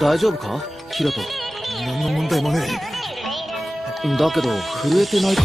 大丈夫か？ヒロト。何の問題もねだけど震えてないか？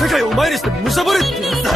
世界を前にしてむしゃぶれってやつだ.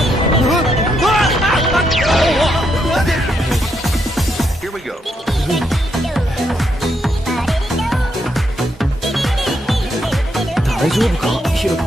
大丈夫か？ヒロト。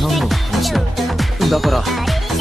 何の話だ？だから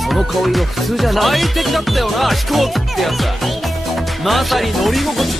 その顔色普通じゃない。快適だったよな飛行機ってやつまさに乗り心地。